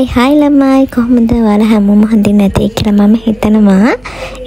හයි හයි ළමයි කොහොමද ඔයාලා හැමෝම හොඳින් නැති කියලා මම හිතනවා.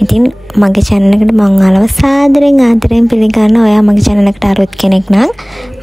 ඉතින් මගේ channel එකට මම ඔයාලව සාදරෙන් ආදරෙන් පිළිගන්න. ඔයා මගේ channel එකට අලුත් කෙනෙක් නම්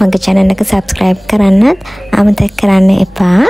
මගේ channel එක subscribe කරන්නත් අමතක කරන්න එපා.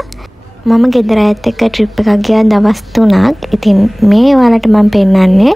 මම ගෙදර ඇත් එක්ක ට්‍රිප් එකක් ගියා දවස් 3ක්. ඉතින් මේ ඔයාලට මම පෙන්නන්නේ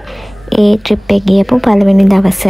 ඒ ට්‍රිප් එක ගියපු පළවෙනි දවස.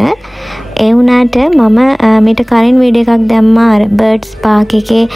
ඒ වුණාට මම මීට කලින් වීඩියෝ එකක් දැම්මා අර බර්ඩ්ස් පාක් එකේ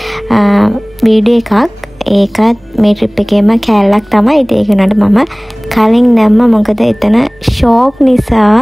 වීඩියෝ එකක්. ඒකත් මේ ට්‍රිප් එකේම කෑල්ලක් තමයි. ඉතින් ඒක උනට මම කලින් දැම්ම මොකද එතන ෂෝක් නිසා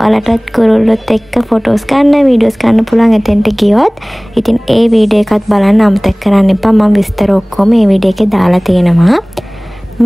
ඔයාලටත් කුරුල්ලොත් එක්ක ෆොටෝස් ගන්න වීඩියෝස් ගන්න පුළුවන් එතෙන්ට ගියොත්. ඉතින් ඒ වීඩියෝ එකත් බලන්න අමතක කරන්න එපා. මම විස්තර ඔක්කොම මේ වීඩියෝ එකේ දාලා තියෙනවා.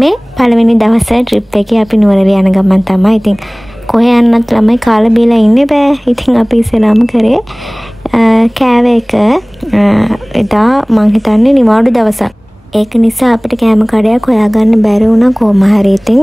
මේ පළවෙනි දවසේ ට්‍රිප් එකේ අපි නුවරඑළිය යන ගමන් තමයි. ඉතින් කොහේ යන්නත් ළමයි කාලා බීලා ඉන්නේ බෑ. ඉතින් අපි ඉස්සෙල්ලාම කරේ කෑව එක එදා මං හිතන්නේ නිවාඩු දවසක්. ඒක නිසා අපිට කෑම කඩයක් හොයාගන්න බැරි වුණා කොහොම හරි. ඉතින්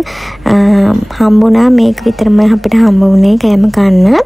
හම්බුණා මේක විතරමයි අපිට හම්බ වුණේ කෑම කන්න.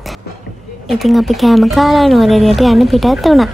ඉතින් අපි කෑම කාලා නුවරඑළියට යන්න පිටත් වුණා.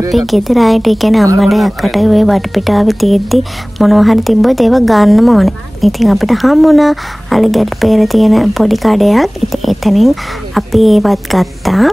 අපේ ගෙදර අයට ඒ කියන්නේ අම්මට අක්කට ওই වටපිටාවේ තියෙද්දි මොනවා හරි තිබ්බොත් ඒව ගන්නම ඕනේ. ඉතින් අපිට හම්බුණා අලිගැට් පෙර තියෙන පොඩි කඩයක්. ඉතින් එතනින් අපි ඒවත් ගත්තා.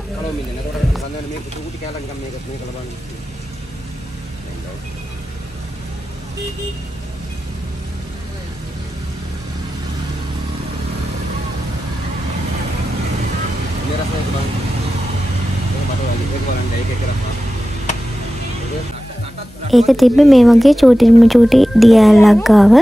ඒක තිබ්බේ මේ වගේ චූටිම චූටි දියැලක් ගාව.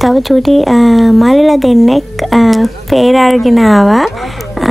තව චූටි මල්ලිලා දෙන්නෙක් පේර අරගෙන ආවා.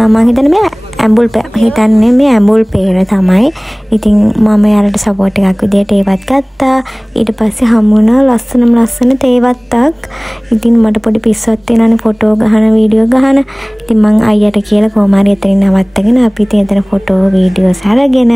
මම හිතන්නේ මේ ඇඹුල් හිතන්නේ මේ ඇඹුල් පේර තමයි. ඉතින් මම යාලට සපෝට් එකක් විදියට ඒවත් ගත්තා. ඊට පස්සේ හම්බුණා ලස්සනම ලස්සන තේවත්තක්. ඉතින් මට පොඩි පිස්සුවක් තියෙනවානේ ෆොටෝ ගහන වීඩියෝ ගහන. ඉතින් මං අයියට කියලා කොහොම හරි එතනින් නවත්තගෙන අපි ඉතින් එතන ෆොටෝ වීඩියෝස් අරගෙන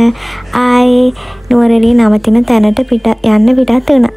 ආයේ නුවරඑළිය නවතින තැනට පිට යන්න පිටත් වුණා.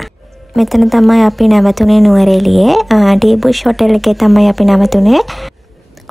මෙතන තමයි අපි නැවතුනේ නුවරඑළියේ ඩීබුෂ් හොටෙල් එකේ තමයි අපි නැවතුනේ.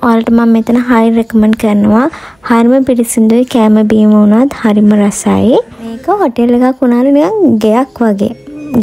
ඔයාලට මම මෙතන හරි රෙකමන්ඩ් කරනවා. හරිම පිරිසිදුයි කෑම බීම වුණත් හරිම රසයි. මේක හොටෙල් එකක් වුණාට නිකන් ගෙයක් වගේ.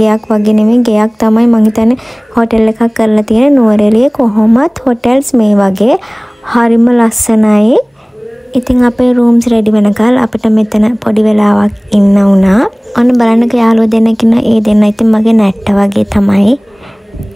ගෙයක් වගේ නෙමෙයි ගෙයක් තමයි මං හිතන්නේ හොටෙල් එකක් කරලා තියෙන නුවරඑළියේ කොහොමත් හොටෙල්ස් මේ වගේ හරිම ලස්සනයි. ඉතින් අපේ රූම්ස් රෙඩි වෙනකල් අපිට මෙතන පොඩි වෙලාවක් ඉන්න වුණා. ඔන්න බලන්නක යාළුවෝ දෙන්නෙක් ඉන්න ඒ දෙන්න ඉතින් මගේ නැට්ට වගේ තමයි.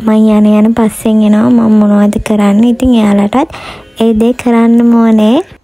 මං යන යන පස්සෙන් එනවා මම මොනවද කරන්න? ඉතින් එයාලටත් ඒ දේ කරන්න ඕනේ.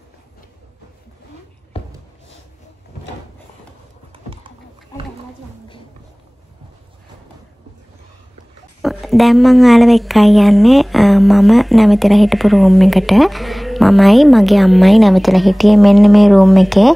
දැන් මං ඔයාලව එක්කයි යන්නේ. මම නැවතිලා හිටපු රූම් එකට. මමයි මගේ අම්මයි නැවතිලා හිටියේ මෙන්න මේ රූම් එකේ.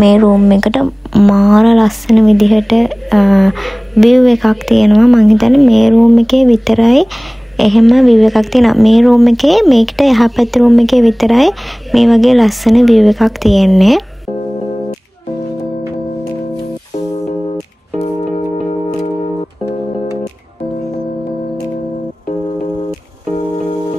මේ රූම් එකට මාර ලස්සන විදිහට විව් එකක් තියෙනවා. මං හිතන්නේ මේ රූම් එකේ විතරයි. එහෙම විව් එකක් තියෙනවා. මේ රූම් එකේ මේකට යහපැත්ත රූම් එකේ විතරයි මේ වගේ ලස්සන විව් එකක් තියෙන්නේ.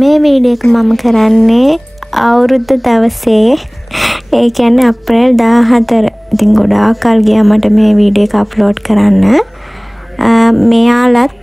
මේ වීඩියෝ එක මම කරන්නේ අවුරුද්ද දවසේ ඒ කියන්නේ අප්‍රේල් 14 ඉතින් ගොඩාක් කල් ගියා මට මේ වීඩියෝ එක අප්ලෝඩ් කරන්න මෙයාලත්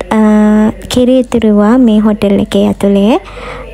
කිරි ඉතුරුවා මේ හොටෙල් එකේ ඇතුලේ.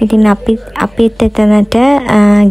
ඉතින් අපි අපිත් එතනට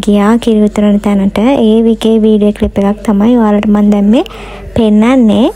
ගියා කිරි උතුරන තැනට. ඒ විකේ වීඩියෝ ක්ලිප් එකක් තමයි ඔයාලට මම දැන් මේ පෙන්නන්නේ.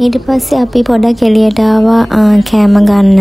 ඊට පස්සේ අපි පොඩක් එළියට ආවා කෑම ගන්න.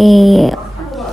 ඒ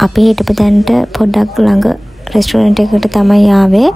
අපි හිටපු තැනට පොඩක් ළඟ රෙස්ටෝරන්ට් එකකට තමයි ආවේ.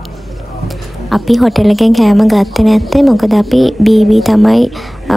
අපි හොටෙල් එකෙන් කෑම ගත්තේ නැත්තේ මොකද අපි බීබී තමයි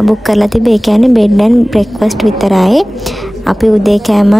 බුක් කරලා තිබ්බේ. ඒ කියන්නේ බෙඩ් ඇන්ඩ් බ්‍රෙක්ෆාස්ට් විතරයි. අපි උදේ කෑම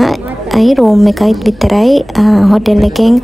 අයි රූම් එකයි විතරයි හොටෙල් එකෙන්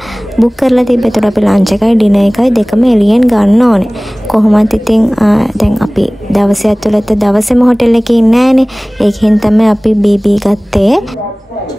බුක් කරලා තිබ්බේ. ඒතර අපි ලන්ච් එකයි ඩිනර් එකයි දෙකම එළියෙන් ගන්න ඕනේ. කොහොමත් ඉතින් දැන් අපි දවසේ ඇතුළත දවසේම හොටෙල් එකේ ඉන්නේ නැහනේ. ඒකෙන් තමයි අපි බීබී ගත්තේ.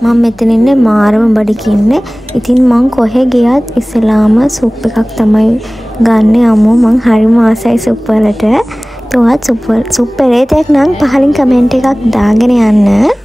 මම මෙතන ඉන්නේ මාරම බඩගින්නේ. ඉතින් මං කොහෙ ගියත් ඉස්සලාම සුප් එකක් තමයි ගන්න අම්මෝ මං හරිම ආසයි සුප් වලට. තවත් සුප් සුප් පෙරේතයක් නම් පහලින් කමෙන්ට් එකක් දාගෙන යන්න.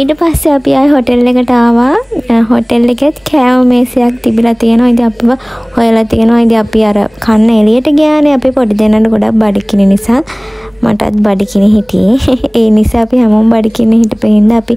ඊට පස්සේ අපි ආයි හොටෙල් එකට ආවා. හොටෙල් එකෙත් කෑම මේසයක් තිබිලා තියෙනවා. ඉතින් අපිව හොයලා තියෙනවා. ඉතින් අපි අර කන්න එළියට ගියානේ. අපි පොඩි දෙන්නට ගොඩක් බඩගිනි නිසා මටත් බඩිකිනි හිටියේ. ඒ නිසා අපි හැමෝම බඩිකිනි හිටපු හින්දා අපි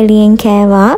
එළියෙන් කෑවා.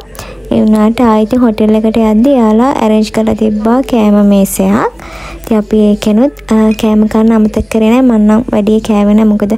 ඒ වුණාට ආයිත් හොටෙල් එකට යද්දී යාලා ඇරේන්ජ් කරලා තිබ්බා කෑම මේසයක්. ඉතින් අපි ඒකෙනුත් කෑම කන්න අමතක කරේ නැහැ. මම නම් වැඩි කෑවේ නැහැ. මොකද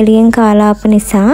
එළියෙන් කාලා ආපු නිසා.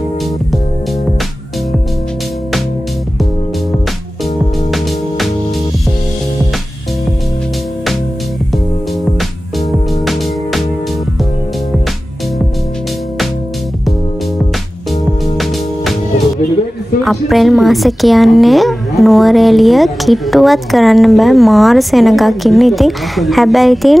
මාස කියන්නේ නුවරඑළිය කිට්ටුවත් කරන්න බෑ මාර සෙනගක් ඉන්න. ඉතින් හැබැයි ඉතින්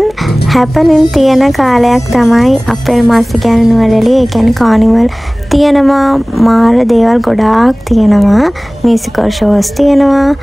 හැපනින් තියෙන කාලයක් තමයි අප්‍රේල් මාස කියන්නේ නුවරඑළිය. ඒ කියන්නේ කානිවල් තියෙනවා මාර දේවල් ගොඩාක් තියෙනවා. මියුසිකල් ෂෝස් තියෙනවා.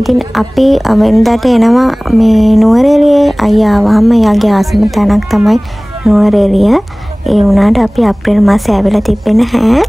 ඉතින් අපි වෙනදට එනවා මේ නුවරඑළියේ අයියා ආවම එයාගේ ආසම තැනක් තමයි නුවරඑළිය. ඒ වුණාට අපි අප්‍රේල් මාසේ ඇවිල්ලා තිබ්බේ නැහැ.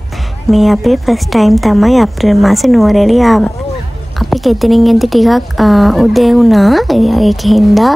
මේ අපේ ෆස්ට් ටයිම් තමයි අප්‍රේල් මාසේ නුවරඑළිය ආව. අපි කෙතනින් එන්ති ටිකක් උදේ වුණා. ඒක හින්දා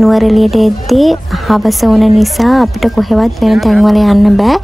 නුවරඑළියට එද්දී හවස වුණ නිසා අපිට කොහෙවත් වෙන තැන්වල යන්න බෑ.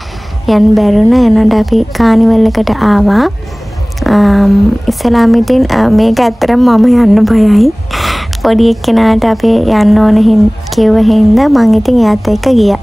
යන්න බැරුණ එනට අපි කානිවල් එකට ආවා. ඉස්සලාම ඉතින් මේක ඇත්තටම මම යන්න බයයි. පොඩි එක්කෙනාට අපි යන්න ඕන කිව්ව හින්දා මං ඉතින් එයාත් එක්ක ගියා.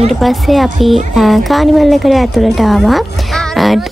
ඊට පස්සේ අපි කානිවල් එකට ඇතුළට ආවා.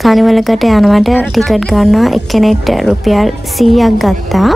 කානිවල් එකට යනවට ටිකට් ගන්නවා එක්කෙනෙක්ට රුපියල් 100ක් ගත්තා.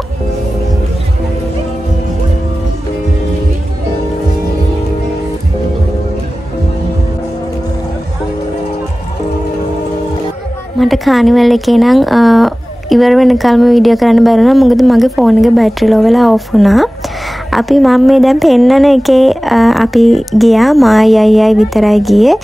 මට කානිවල් එකේ නම් ඉවර වෙනකල්ම වීඩියෝ කරන්න බැරි වුණා මොකද මගේ ෆෝන් එකේ බැටරි ලෝ වෙලා ඔෆ් වුණා. අපි මම මේ දැන් පෙන්නන එකේ අපි ගියා මායි අයියයි විතරයි ගියේ.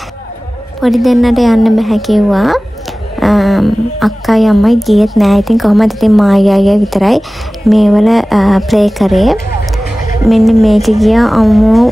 පොඩි දෙන්නට යන්න බෑ කිව්වා. අක්කයි අම්මයි ගියෙත් නෑ. ඉතින් කොහොමද ඉතින් මායි අයියයි විතරයි මේවල ප්ලේ කරේ. මෙන්න මේක ගියා අම්මෝ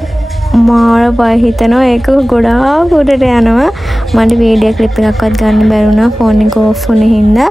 මාර බය හිතනවා. ඒක ගොඩාක් උඩට යනවා. මට වීඩියෝ ක්ලිප් එකක්වත් ගන්න බැරි වුණා. ෆෝන් එක ඕෆ් වුණ හින්දා.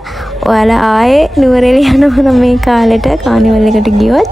ඔයාලා ආයේ නුවරඑළිය යනවා මේ කාලෙට කානිවල් එකට ගියොත්.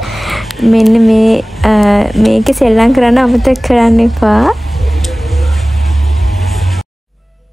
මෙන්න මේ මේක සෙල්ලම් කරන්න අමතක කරන්න එපා.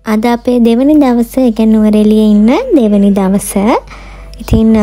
අද අපේ දෙවනි දවස එක නුවරඑළියේ ඉන්න දෙවනි දවස. ඉතින්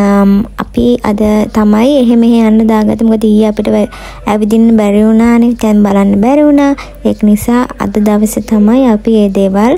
අපි අද තමයි එහෙම යන්න දාගත මොකද ඊයේ අපිට ඇවිදින්න බැරි වුණානේ. දැන් බලන්න බැරි වුණා. ඒක නිසා අද දවසේ තමයි අපි මේ දේවල්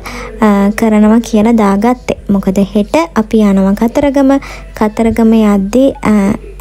කරනවා කියලා දාගත්තේ. මොකද හෙට අපි යනවා කතරගම. කතරගම යද්දී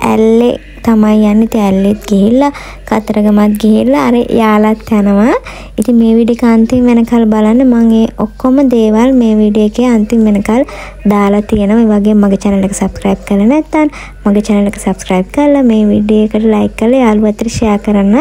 ඇල්ලේ තමයි යන්නේ. ඉතින් ඇල්ලෙත් ගිහිල්ලා කතරගමත් ගිහිල්ලා අර යාලත් යනවා. ඉතින් මේ වීඩියෝ එක අන්තිම වෙනකල් බලන්න මම ඒ ඔක්කොම දේවල් මේ වීඩියෝ එකේ අන්තිම වෙනකල් දාලා තියෙනවා. ඒ වගේම මගේ channel එක subscribe කරලා නැත්නම් මගේ channel එක subscribe කරලා මේ වීඩියෝ එකට like කරලා යාළුවෝ අතර share කරන්න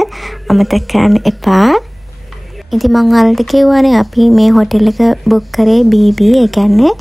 අමතක කරන්න එපා ඉතින් මං ඔයාලට කිව්වනේ අපි මේ හොටෙල් එක බුක් කරේ BB ඒ කියන්නේ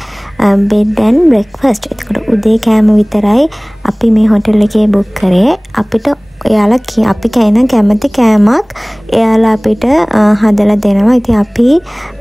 බෙඩ් ඇන්ඩ් බ්‍රෙක්ෆාස්ට්. එතකොට උදේ කෑම විතරයි අපි මේ හොටෙල් එකේ බුක් කරේ. අපිට එයාලා අපි කැන කැමති කෑමක් එයාලා අපිට uh, හදලා දෙනවා. ඉතින් අපි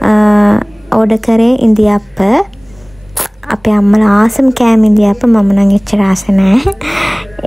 uh, ඕඩර් කරේ ඉන්දියාප්ප. අපේ අම්මලා ආසම කෑම ඉන්දියාප්ප මම නම් එච්චර ආස නැහැ.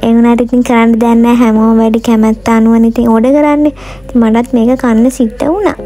ඒ වුණාට ඉතින් කරන්න දෙයක් නැහැ හැමෝම වැඩි කැමැත්ත අනුවනේ ඉතින් ඕඩර් කරන්නේ. ඉතින් මටත් මේක කන්න සිද්ධ වුණා.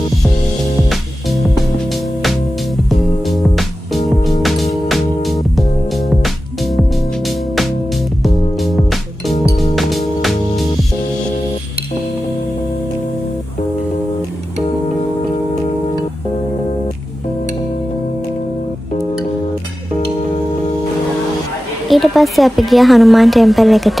පස්සේ අපි ගිය හනුමාන් ටෙම්පල් එකට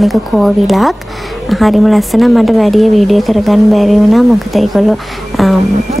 මේක කෝවිලක්. හරිම ලස්සන මට වැඩිය වීඩියෝ කරගන්න බැරි වුණා. මොකද ඒගොල්ලෝ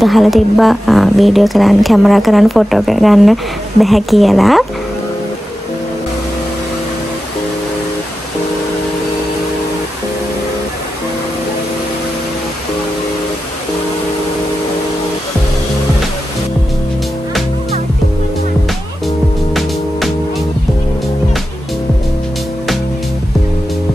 ගහලා තිබ්බා. වීඩියෝ කරන්න කැමරා කරන්න ෆොටෝ කරගන්න බැහැ කියලා.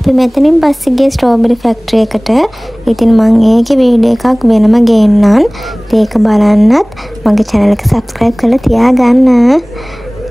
අපි මෙතනින් පස්සේ ගියේ ස්ට්‍රෝබෙරි ෆැක්ටරි එකට. ඉතින් මම ඒකේ වීඩියෝ එකක් වෙනම ගේන්නම්. ඒක බලන්නත් මගේ channel එක subscribe කරලා තියාගන්න.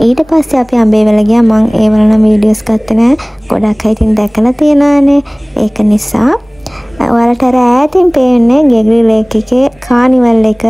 ඊට පස්සේ අපි අඹේවල ගියා. මම ඒ වල නම් වීඩියෝස් ගත්තේ නෑ. ගොඩක් අය ඉතින් දැකලා තියෙනවානේ. ඒක නිසා ඔයාලට අර ඈතින් පේන්නේ ගෙග්‍රි ලේක් එකේ කානිවල් එක.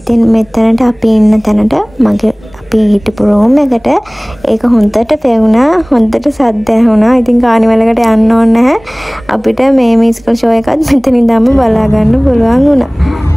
ඉතින් මෙතනට අපි ඉන්න තැනට මගේ අපි හිටපු රූම් එකට ඒක හොඳට පෙවුණා හොඳට සද්ද ඇහුණා. ඉතින් කානිවල් එකට යන්න ඕනේ නැහැ. අපිට මේ මියුසිකල් ෂෝ එකත් මෙතන ඉඳන්ම බලා ගන්න පුළුවන් වුණා.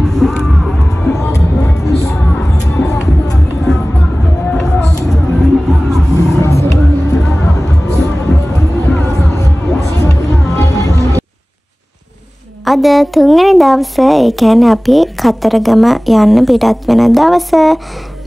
අද තුන්වෙනි දවස ඒ කියන්නේ අපි කතරගම යන්න පිටත් වෙන දවස.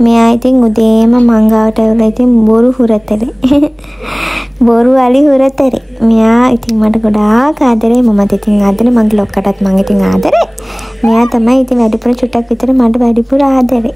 මෙයා ඉතින් උදේම මංගාවට ඇවිල්ලා ඉතින් බොරු හුරතලේ. බොරු අලි හුරතරේ මෙයා ඉතින් මට ගොඩාක් ආදරේ. මමත් ඉතින් ආදරේ. මගේ ලොක්කටත් මං ඉතින් ආදරේ. මෙයා තමයි ඉතින් වැඩිපුර චුට්ටක් විතර මට වැඩිපුර ආදරේ.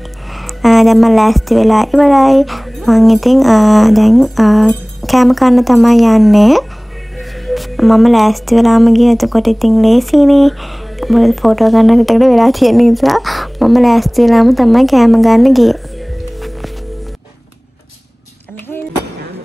දැන් මම ලෑස්ති වෙලා ඉවරයි. මං ඉතින් දැන් කෑම කන්න තමයි යන්නේ. මම ලෑස්ති වෙලාම ගිය. එතකොට ඉතින් ලේසිනේ මොකද ෆෝටෝ ගන්න එතකොට වෙලා තියෙන නිසා මම ලෑස්ති වෙලාම තමයි කෑම ගන්න ගියේ.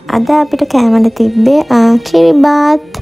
අද අපිට කෑමට තිබ්බේ කිරිබත්.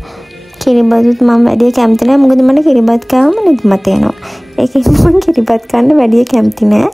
කිරිබතුත් මම වැඩිය කැමති නෑ. මොකද මට කිරිබත් කෑවම නිදිමත එනවා. ඒකෙන් මම කිරිබත් කන්න වැඩිය කැමති නෑ.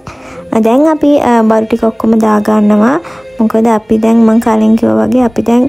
දැන් අපි බරු ටික ඔක්කොම දාගන්නවා. මොකද අපි දැන් මං කලින් කිව්වා වගේ අපි දැන්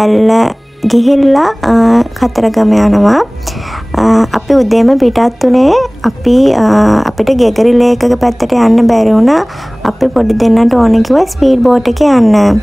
ඇල්ල ගිහිල්ලා කතරගම යනවා. අපි උදේම පිටත් උනේ අපි අපිට ගෙගරි ලේකක පැත්තට යන්න බැරි වුණා. අපි පොඩි දෙන්නට ඕනේ කිව්වා ස්පීඩ් බෝට් එකේ යන්න.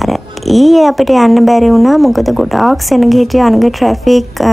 අර ඊයේ අපිට යන්න බැරි වුණා. මොකද ගොඩාක් සෙනග හිටිය අනග ට්‍රැෆික්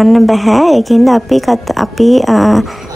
යන්න බැහැ. ඒකින්ද අපි අපි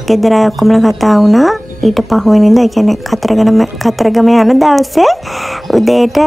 ගෙදර අය ඔක්කොමලා කතා වුණා. ඊට පහුවෙනින්ද ඒ කියන්නේ කතරගම කතරගම යන දවසේ උදේට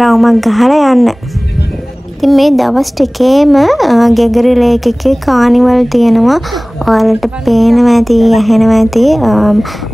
රවුමක් ගහලා යන්න. ඉතින් මේ දවස් ටිකේම ගෙගරි ලේක් එකේ කානිවල් තියෙනවා. ඔයාලට පේනවා ඇති ඇහෙනවා ඇති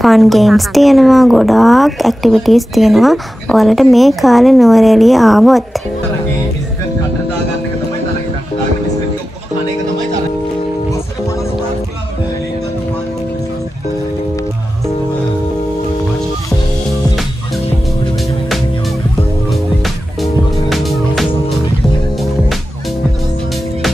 ෆන් ගේම්ස් තියෙනවා ගොඩාක් ඇක්ටිවිටීස් තියෙනවා. ඔයාලට මේ කාලේ නුවරඑළිය ආවොත්.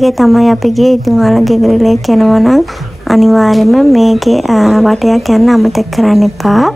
මේ බෝට් එකේ තමයි අපි ගියේ. ඉතින් ඔයාලා ගෙගරි ලේක් යනවා නම් අනිවාර්යයෙන්ම මේකේ ආ, වටයක් යන්න අමතක කරන්න එපා.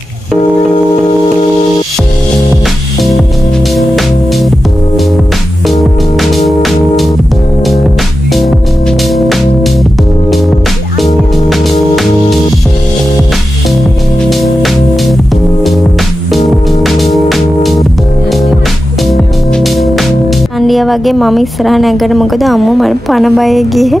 වගේ මම ඉස්සරහ නැගට මොකද අම්මු මට පණ බය ගියේ.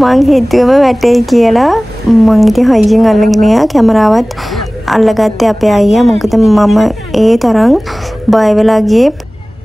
මං හිතුවම වැටෙයි කියලා. මං ඉතින් හයියෙන් අල්ලගෙන ගියා. කැමරාවත් අල්ලගත්තේ අපේ අයියා. මොකද මම ඒ තරම් බය වෙලා ගියේ.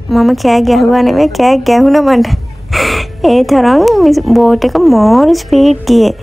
මම කෑ ගැහුවා නෙමෙයි. කෑ ගැහුණා මට. ඒ තරම් බෝට් එක මාරු ස්පීඩ් ගියේ.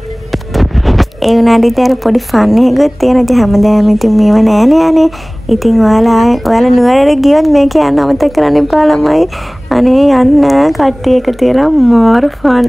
ඒ වුණාට ඉතින් අර පොඩි ෆන් එකකුත් තියෙන ඉතින් හැමදාම ඉතින් මේව නෑනේ අනේ. ඉතින් ඔයාලා ආයේ- ඔයාලා නුවරට ගියොත් මේක යන්න අමතක කරන්න එපා ළමයි. අනේ යන්න කට්ටිය එකතු වෙලා මාරු ෆන්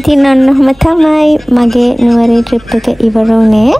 ඉතින් ඔන්න ඔහොම තමයි මගේ නුවරේ ට්‍රිප් එක ඉවර වුණේ.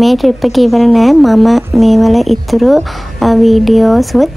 මේ ට්‍රිප් එක ඉවර නෑ මම මේවල ඉතුරු වීඩියෝස්වත්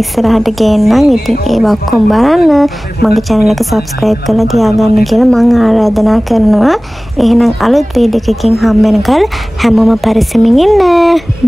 ඉස්සරහට ගේන්නම්. ඉතින් ඒවා ඔක්කොම බලන්න මගේ channel එක subscribe කරලා තියාගන්න කියලා මං ආරාධනා කරනවා. එහෙනම් අලුත් වීඩියෝ එකකින් හම්බ වෙනකල් හැමෝම පරිස්සමින් ඉන්න.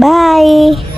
bye